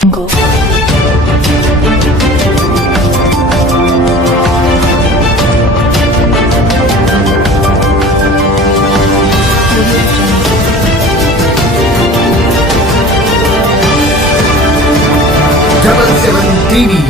Jungle. Audio Jungle. Double seven TV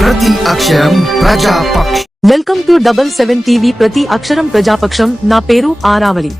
ప్రతి అక్షరం Prajapaksha welcome to double seven TV ప్రతి అక్షరం ప్రజాపక్షం నా పేరు ఆరావళి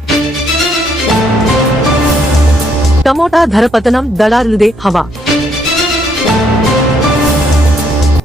టమోటా ధర పతనం దళారులదే హవా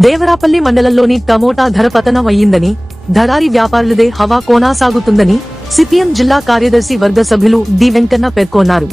దేవరాపల్లి మండలంలోని టమోటా ధర పతనం అయ్యిందని ధరారి వ్యాపారులదే హవా కొనసాగుతుందని సిపిఎం జిల్లా కార్యదర్శి వర్గ సభ్యులు డి వెంకన్న పేర్కొన్నారు.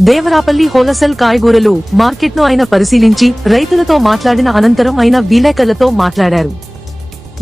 దేవరాపల్లి హోలసేల్ కాయగూరలు మార్కెట్ను ఆయన పరిశీలించి రైతులతో మాట్లాడిన అనంతరం ఆయన విలేకరులతో మాట్లాడారు.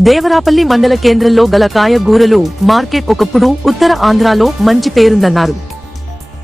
దేవరాపల్లి మండల కేంద్రంలో గల కాయగూరలు మార్కెట్ ఒకప్పుడు ఉత్తర ఆంధ్రాలో మంచి పేరుందన్నారు.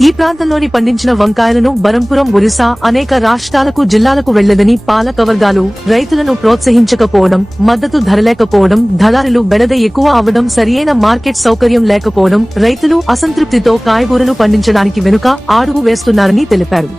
ఈ ప్రాంతంలోని పండించిన వంకాయలను బరంపురం ఒరిసా అనేక రాష్ట్రాలకు జిల్లాలకు వెళ్ళదని పాలకవర్గాలు రైతులను ప్రోత్సహించకపోవడం మద్దతు ధర లేకపోవడం దళారులు బెడద ఎక్కువ అవ్వడం సరియైన మార్కెట్ సౌకర్యం లేకపోవడం రైతులు అసంతృప్తితో కాయగూరలు పండించడానికి వెనుక అడుగు వేస్తున్నారని తెలిపారు.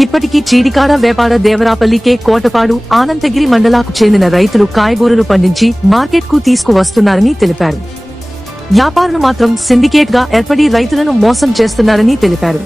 ఇప్పటికీ చీడికాడ వేపాడ దేవరాపల్లికే కోటపాడు ఆనందగిరి మండలాకు చెందిన రైతులు కాయగూరలు పండించి మార్కెట్కు తీసుకువస్తున్నారని తెలిపారు. వ్యాపారులు మాత్రం సిండికేట్గా ఏర్పడి రైతులను మోసం చేస్తున్నారని తెలిపారు.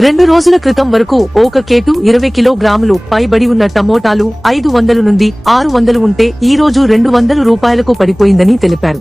రెండు రోజుల క్రితం వరకు ఒక కేటు ఇరవై కిలోగ్రాములు పైబడి ఉన్న టమోటాలు ఐదు వందల నుండి ఆరు వందలు ఉంటే ఈ రోజు రెండు వందల రూపాయలకు పడిపోయిందని తెలిపారు.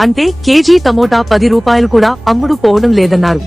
అంటే కేజీ టమోటా పది రూపాయలు కూడా అమ్ముడు పోవడం లేదన్నారు.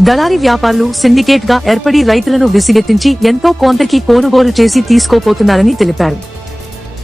దళారి వ్యాపారులు సిండికేట్గా ఏర్పడి రైతులను విసిగెత్తించి ఎంతో కొంతకి కొనుగోలు చేసి తీసుకోపోతున్నారని తెలిపారు.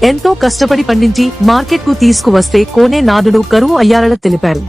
ఎంతో కష్టపడి పండించి మార్కెట్కు తీసుకువస్తే కోనే నాదుడు కరువు అయ్యారని తెలిపారు.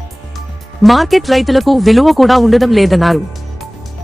మార్కెట్ రైతులకు విలువ కూడా ఉండడం లేదన్నారు.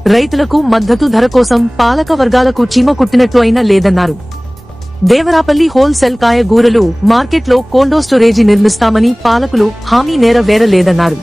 రైతులకు మద్దతు ధర కోసం పాలక వర్గాలకు చీమ కుట్టినట్లు అయినా లేదన్నారు. దేవరాపల్లి హోల్సేల్ కాయగూరలు మార్కెట్లో కోల్డో స్టోరేజీ నిర్మిస్తామని పాలకులు హామీ నేరవేరలేదన్నారు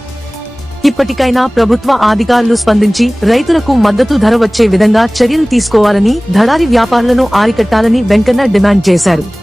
ఇప్పటికైనా ప్రభుత్వ అధికారులు స్పందించి రైతులకు మద్దతు ధర వచ్చే విధంగా చర్యలు తీసుకోవాలని ధడారి వ్యాపారులను ఆరికట్టాలని వెంకన్న డిమాండ్ చేశారు.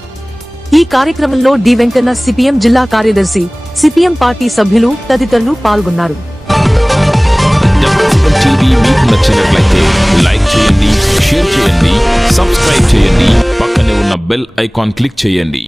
ఈ కార్యక్రమంలో డి వెంకన్న సిపిఎం జిల్లా కార్యదర్శి సిపిఎం పార్టీ సభ్యులు తదితరులు పాల్గొన్నారు. మీకు నచ్చినట్లయితే లైక్ చేయండి షేర్ చేయండి సబ్స్క్రైబ్ చేయండి. పక్కనే ఉన్న బెల్ ఐకాన్ క్లిక్ చేయండి.